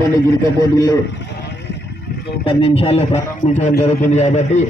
బండి గిరిక పోటీలు పది నిమిషాల్లో ప్రారంభించడం జరుగుతుంది కాబట్టి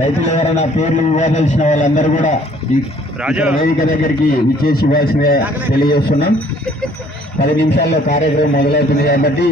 రైతుల ఎవరైనా పేర్లు ఇవ్వదలిసిన వాళ్ళందరూ కూడా వేదిక దగ్గరికి విచ్చేసి ఇవ్వాల్సిందిగా తెలియజేస్తున్నాం. పది నిమిషాల్లో కార్యక్రమం మొదలవుతుంది కాబట్టి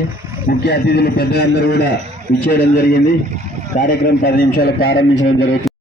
ముఖ్య అతిథులు పెద్దలందరూ కూడా ఇచ్చేయడం జరిగింది. కార్యక్రమం పది నిమిషాలు ప్రారంభించడం జరుగుతుంది.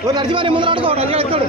ఓ నరసింహాని ముందు ఆడుకో నరసింహ ఎత్తాడు.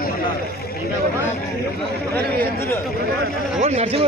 ఓ నరసింహ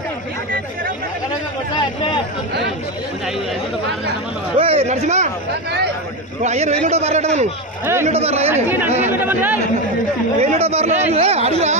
ఓయ్ నరసింహ! ఓ అయ్యర్ వెయ్యి నూట బార్లు అడగను వెయ్యి నూట బార్లు అయ్యను వెయ్యి నూట బార్లు అడిగా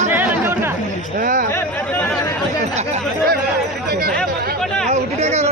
ఉట్టిటే కదా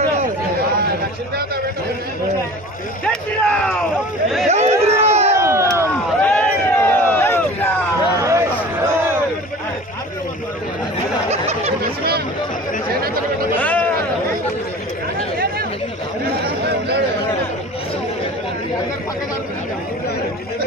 జై శ్రీరామ్!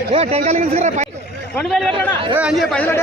ఏ టెంకాయలు తీసుకురా పై ఏ అంజీ పైసలు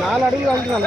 నాలుగు అడుగులు అంటున్నాను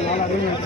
నాలుగు అడుగులు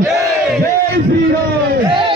జై శ్రీరామ్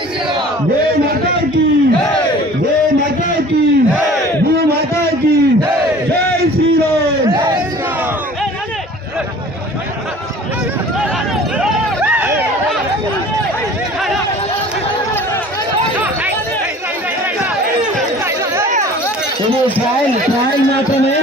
మాత్రమే.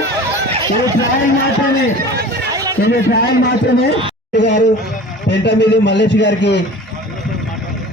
ఇది ట్రయల్ మాత్రమే. ఇది ట్రయల్ మాత్రమే. గారు పెంటమిది మల్లేష్ గారికి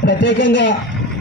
ప్రత్యేకంగా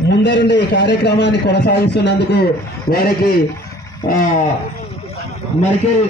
ముందరుండి ఈ కార్యక్రమాన్ని కొనసాగిస్తున్నందుకు వారికి ఆ, మరికెల్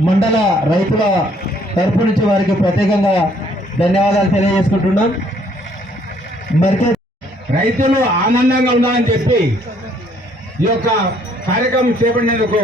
మండల రైతుల తరపు నుంచి వారికి ప్రత్యేకంగా ధన్యవాదాలు తెలియజేసుకుంటున్నాం. మరికెల్ రైతులు ఆనందంగా ఉండాలని చెప్పి ఈ యొక్క కార్యక్రమం చేపట్టినందుకు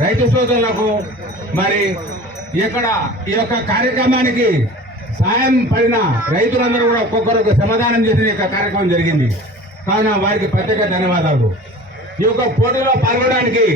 రైతు సోదరులకు మరి ఇక్కడ ఈ యొక్క కార్యక్రమానికి సాయం పడిన రైతులందరూ కూడా ఒక్కొక్కరికి సమాధానం చేసిన ఈ యొక్క కార్యక్రమం జరిగింది. కావున వారికి ప్రత్యేక ధన్యవాదాలు. ఈ యొక్క పోటీలో పాల్గొనడానికి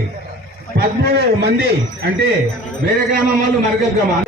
పదమూడు మంది అంటే వేరే గ్రామం వాళ్ళు మరొక గ్రామం.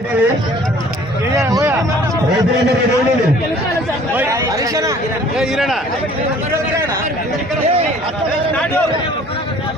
రైతులందరూ.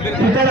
ఇక్కడ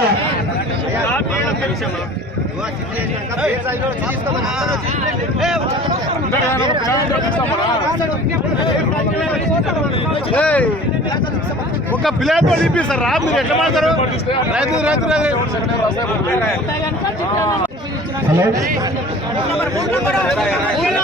ఒక పిల్లలతో ఇప్పిస్తారా మీరు ఎట్లా మాడతారు రైతు రైతు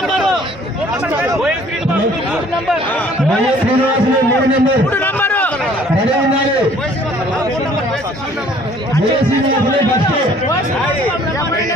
హలో? శ్రీనివాసులు మూడు నెంబర్ రెడీ ఉండాలి బోయ శ్రీనివాసులే ఫస్ట్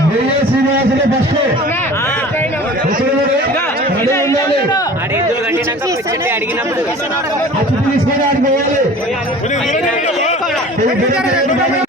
బోయ శ్రీనివాసులే ఫస్ట్ రెడీ ఉండాలి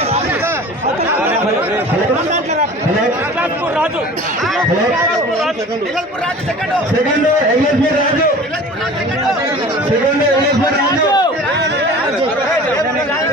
second LSP Raju second LSP Raju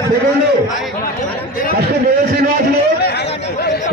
second first Deva Srinivasulu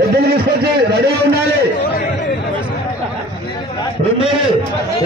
ఎద్దులు తీసుకొచ్చి రెడీగా ఉండాలి. రెండోది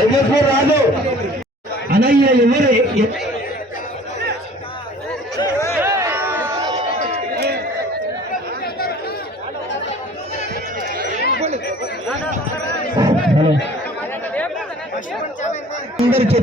ఎల్ఎస్పీ రాజు. అనయ్య ఎవరు?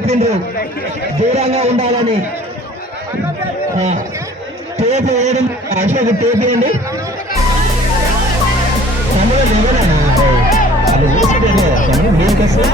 చెప్పిండ్రు దూరంగా ఉండాలని. టేపు వేయడం అశోక్ టేపు వేయండి తమ్ముడు? అది? తమ్ముడు మీకు అసలు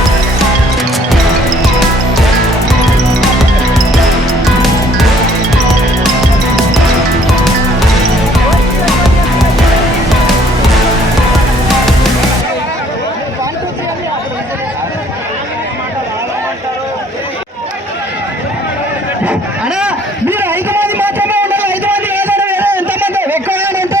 అనా మీరు ఐదు మంది మాత్రమే ఉండాలి. ఐదు మంది వేసారు వేరే ఎంతమంది ఎక్కువ అంటే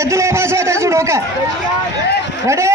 ఎద్దులో భాష చూడు ఒక. రెడీ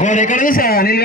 గోడు ఎక్కడ చూసా అనిల్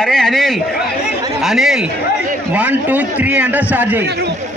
అరే Anil. Anil. One two three అంటే స్టార్ట్ చేయి.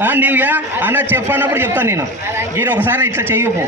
ఆ, నీవుగా అన్న చెప్పన్నప్పుడు చెప్తాను నేను. మీరు ఒకసారి ఇట్లా చెయ్యపు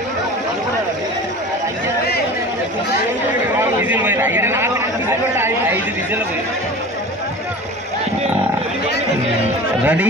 రెడీ?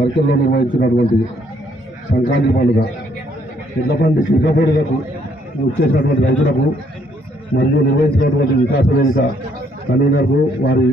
మరికల్లో నిర్వహించినటువంటి సంక్రాంతి పండుగ. ఎడ్ల పండి క్రికపోటీలకు వచ్చేసినటువంటి రైతులకు మరియు నిర్వహించినటువంటి వికాస వేదిక కన్వీనర్కు వారి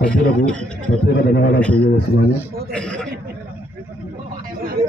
సభ్యులకు ప్రత్యేక ధన్యవాదాలు తెలియజేస్తున్నాను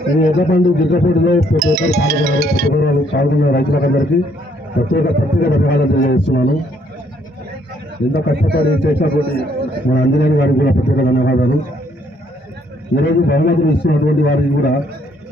ఈ ఎడ్ల పండి గిరికపోటీలో ప్రతి ఒక్కరు పాల్గొన్నారు ప్రతి ఒక్కరు పాల్గొన్న రైతులందరికీ ప్రత్యేక ప్రత్యేక ధన్యవాదాలు తెలియజేస్తున్నాను. ఎంత కష్టపడి చేసినటువంటి మన అంజనేయుని గారికి కూడా ప్రత్యేక ధన్యవాదాలు. ఈరోజు బహుమతులు ఇస్తున్నటువంటి వారికి కూడా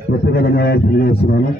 ప్రత్యేక ధన్యవాదాలు తెలియజేస్తున్నాను.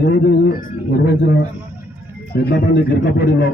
ఈరోజు నిర్వహించిన ఎడ్లపల్లి గిరికపూడిలో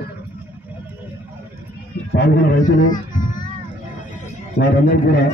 పాల్గొన్న రైతులు వారందరికీ కూడా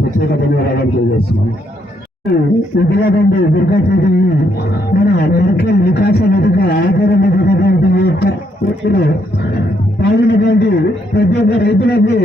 ప్రత్యేక ధన్యవాదాలు తెలియజేస్తున్నాను. ఉద్యోగంలో దుర్గాచౌరి మన మెడికల్ వికాస వేదిక ఆధారమైనటువంటి ఈ పాల్గొన్నటువంటి ప్రతి ఒక్క రైతులకు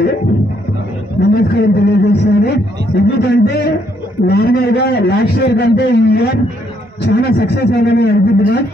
నమస్కారం తెలియజేస్తాను ఎందుకంటే నార్మల్గా లాస్ట్ ఇయర్ కంటే ఈ ఇయర్ చాలా సక్సెస్ అయిందని అనుకుంటున్నాను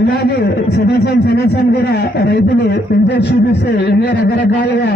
ఇలాగే సంవత్సరం సంవత్సరం కూడా రైతులు ఇంట్రెస్ట్ చూపిస్తే ఎన్నో రకరకాలుగా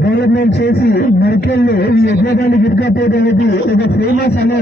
డెవలప్మెంట్ చేసి మరికెళ్ళు ఈ ఎడ్లబండి గిరికపోతే అనేది ఒక ఫేమస్ అనే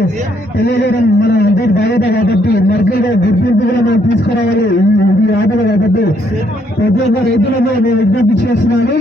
తెలియజేయడం మన అందరి బాధ్యత కాబట్టి మరికెళ్ళ గుర్తింపు కూడా మనం తీసుకురావాలి. ఈ- ఆటలు కాబట్టి ప్రతి ఒక్క రైతులను నేను విజ్ఞప్తి చేస్తున్నాను.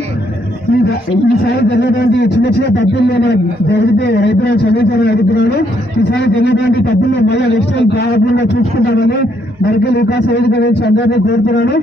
ఈసారి జరిగినటువంటి చిన్న చిన్న తప్పులు నేను జరిగితే రైతులను క్షమించాలని అడుగుతున్నాను ఈసారి జరిగినటువంటి తప్పులు మళ్ళీ నెక్స్ట్ టైం కాకుండా చూసుకుంటామని మరికల్ వికాస వేదిక నుంచి అందరినీ కోరుతున్నాను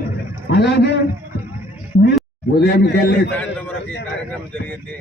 అలాగే ఉదయం సాయంత్రం వరకు ఈ కార్యక్రమం జరిగింది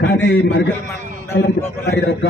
కానీ ఈ మరికల్ మండలం లోపల యొక్క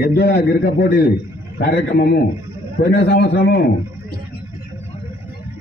ఎద్దుల గిరికపోటీ కార్యక్రమము పోయిన సంవత్సరము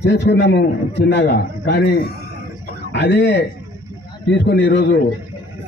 చేసుకున్నాము చిన్నగా. కానీ అదే తీసుకొని ఈరోజు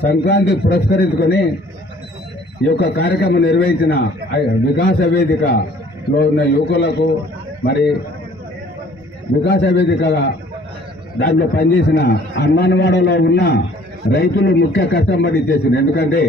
సంక్రాంతి పురస్కరించుకొని ఈ యొక్క కార్యక్రమం నిర్వహించిన వికాస వేదికలో ఉన్న యువకులకు మరి వికాస వేదికగా దాంట్లో పనిచేసిన హనుమానవాడలో ఉన్న రైతులు ముఖ్య కష్టపడి ఇచ్చేసింది ఎందుకంటే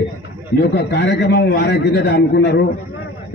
ఈ యొక్క కార్యక్రమం వారం కిందట అనుకున్నారు.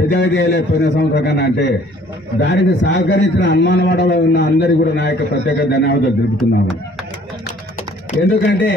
పెద్దగా చేయలేకపోయిన సంవత్సరం కన్నా అంటే దానికి సహకరించిన హనుమానవాడలో ఉన్న అందరికీ కూడా నా యొక్క ప్రత్యేక ధన్యవాదాలు తెలుపుతున్నాము. ఎందుకంటే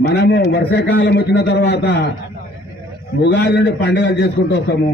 మనము వర్షాకాలం వచ్చిన తర్వాత ఉగాది నుండి పండుగలు చేసుకుంటూ వస్తాము.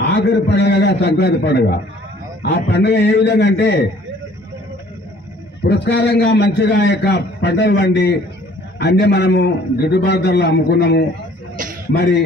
ఆఖరి పండుగగా సంక్రాంతి పండుగ. ఆ పండుగ ఏ విధంగా అంటే పురస్కారంగా మంచిగా ఆ యొక్క పంటలు వండి అన్నీ మనము గిట్టుబాటు ధరలు అమ్ముకున్నాము. మరి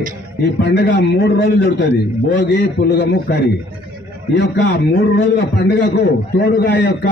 ఈ పండుగ మూడు రోజులు జరుగుతుంది. భోగి పులుగము కరి ఈ యొక్క మూడు రోజుల పండుగకు తోడుగా యొక్క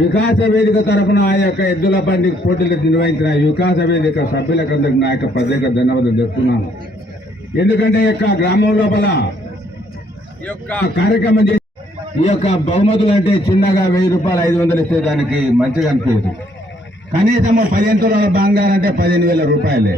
వికాస వేదిక తరఫున ఆ యొక్క ఎద్దుల బండి పోటీలు నిర్వహించిన ఈ వికాస వేదిక సభ్యులకందరికి నా యొక్క ప్రత్యేక ధన్యవాదాలు చెప్తున్నాను ఎందుకంటే ఈ యొక్క గ్రామం లోపల ఈ యొక్క కార్యక్రమం చేసి ఈ యొక్క బహుమతులు అంటే చిన్నగా వెయ్యి రూపాయలు ఐదు వందలు ఇస్తే దానికి మంచిగా అనిపించదు కనీసం పదిహేను తులాల బంగారం అంటే పదిహేను వేల రూపాయలే.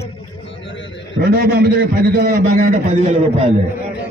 రెండవ బహుమతి పది తులాల బంగారం అంటే పదివేల రూపాయలే.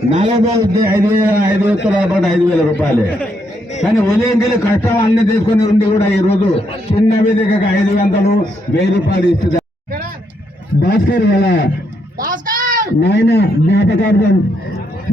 నాలుగో ఐదు వేల ఐదు వేల తులాల బంగారం ఐదు వేల రూపాయలే. కానీ ఉదయంకెళ్ళి కష్టం అన్ని తీసుకొని ఉండి కూడా ఈ రోజు చిన్న వేదికగా ఐదు వందలు వెయ్యి రూపాయలు ఇస్తుంది భాస్కర్ వాళ్ళ నాయన జ్ఞాపకార్థం.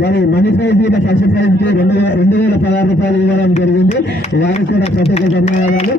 మరి మనీ ప్రైజ్ మీద ఫస్ట్ ప్రైజ్కి రెండు వే- రెండు వేల పదహారు రూపాయలు ఇవ్వడం జరిగింది. వారికి కూడా ప్రత్యేక ధన్యవాదాలు.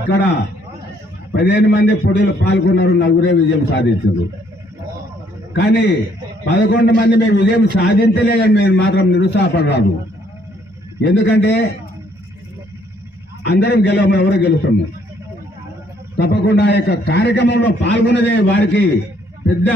ఇక్కడ పదిహేను మంది పోటీలు పాల్గొన్నారు నలుగురే విజయం సాధించారు. కానీ పదకొండు మంది మేము విజయం సాధించలేదని మేము మాత్రం నిరుత్సాహపడరాదు. ఎందుకంటే అందరం గెలవము ఎవరు గెలుస్తాము. తప్పకుండా ఆ యొక్క కార్యక్రమంలో పాల్గొన్నదే వారికి పెద్ద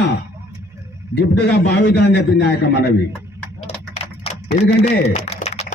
గిఫ్ట్గా భావితానని చెప్పింది ఆ యొక్క మనవి. ఎందుకంటే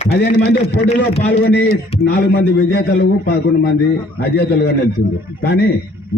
పదిహేను మంది పోటీలో పాల్గొని నాలుగు మంది విజేతలు పదకొండు మంది అజేతలుగా నిలిచింది కానీ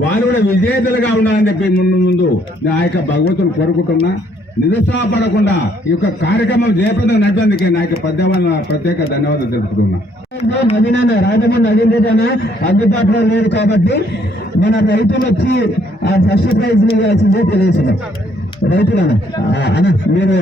వారు కూడా విజేతలుగా ఉండాలని చెప్పి ముందు ముందు నా యొక్క భగవంతుని కోరుకుంటున్నా. నిరుత్సాహపడకుండా ఈ యొక్క కార్యక్రమం జయప్రదం నడిపేందుకే నా యొక్క పద్యమైన ప్రత్యేక ధన్యవాదాలు తెలుపుతున్నా నవీన రాజమోహన్ నవీన్ రెడ్డి అన్న అందుబాటులో లేదు కాబట్టి మన రైతులు వచ్చి ఆ ఫస్ట్ ప్రైజ్ని తెలియజేస్తున్నాం. రైతులన్న అన్న మీరు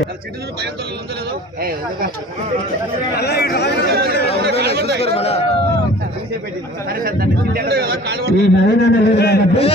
ఈ నవీన లేదు కాబట్టి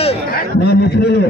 మా మిత్రులు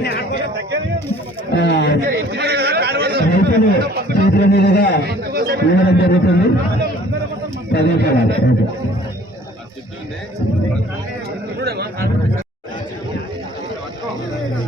రైతులు చేతుల మీదుగా ఇవ్వడం జరుగుతుంది. పది నిమిషాలు ఓకే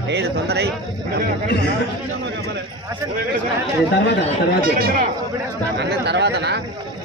లేదు తొందర అయ్యి. తర్వాత తర్వాత అన్ని తర్వాతనా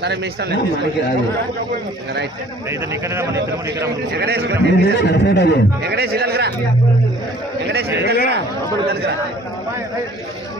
సరే మీ ఇష్టం లేదు. రైట్. వెంకటేష్. వెంకటేష్ ఇదనికి రా. వెంకటేష్ ఇదనికి రా. ఇదనికి రా.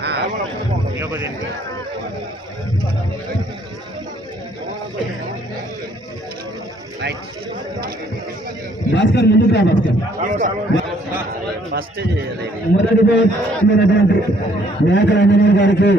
ఆ. రైట్. భాస్కర్ ముందుకు రా భాస్కర్. ఫస్ట్ మొదటి అంజనేయ గారికి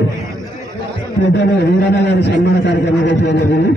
పెద్దలు వీరన్న గారి సన్మాన కార్యక్రమం చేయడం జరిగింది.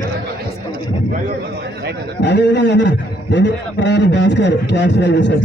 అదేవిధంగా అన్న, రెండు వేల భాస్కర్ క్యాష్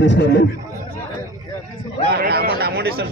తీసుకోండి. అమౌంట్ ఇస్తారు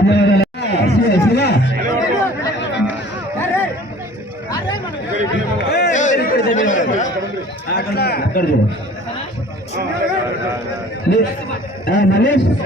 వేల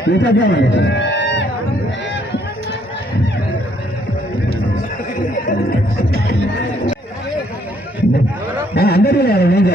ఇంకా అందరూ నేను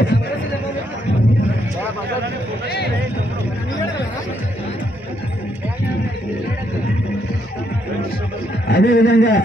అదేవిధంగా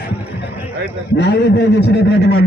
నాలుగు పేరు ఇచ్చినటువంటి మన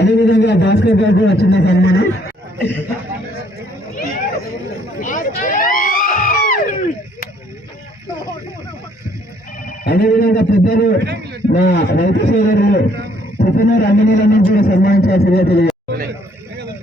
అదేవిధంగా భాస్కర్ గారు కూడా చిన్న సన్మానం. అదేవిధంగా పెద్దలు మా రైతు సోదరులు పుట్టినూరు అంజనీలను కూడా సన్మానించాల్సిందిగా తెలియదు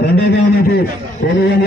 రెండో ఏడువేల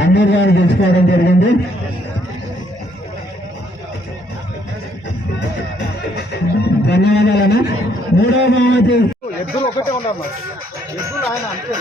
అన్నూరు గారు గెలుచుకోవడం జరిగింది. ధన్యవాదాలన్న. మూడవ బహుమతి. ఎద్దులు ఒకటే ఉన్నారు ఎద్దులు ఆయన అంతే.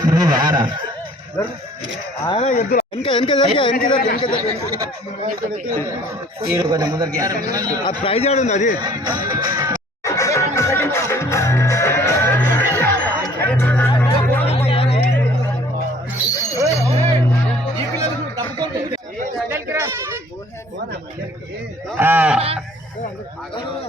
ఆయన ఎద్దులు. వెనక వెనక జరిగా వెనక జరిగా వెనక జరిగా ఆ ప్రైజ్ ఆడు ఉంది అది.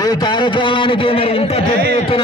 ఈ కార్యక్రమానికి మరి ఇంత పెద్ద ఎత్తున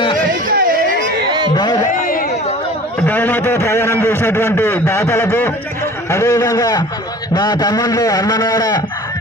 బహుమతి ప్రయాణం చేసినటువంటి దాతలకు అదేవిధంగా మా తమ్ముళ్ళు అన్ననాడ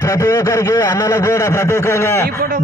ప్రతి ఒక్కరికి అన్నలకు కూడా ప్రత్యేకంగా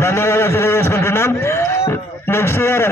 ధన్యవాదాలు తెలియజేసుకుంటున్నాం. నెక్స్ట్ ఇయర్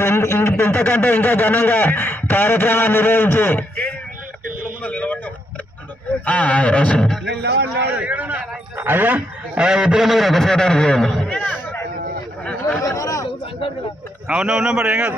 ఇంతకంటే ఇంకా ఘనంగా కార్యక్రమాన్ని నిర్వహించి అయ్యా. ఇద్దరు ఒక ఫోటో తీయండి అవునా ఉన్నా మరి ఏం కాదు.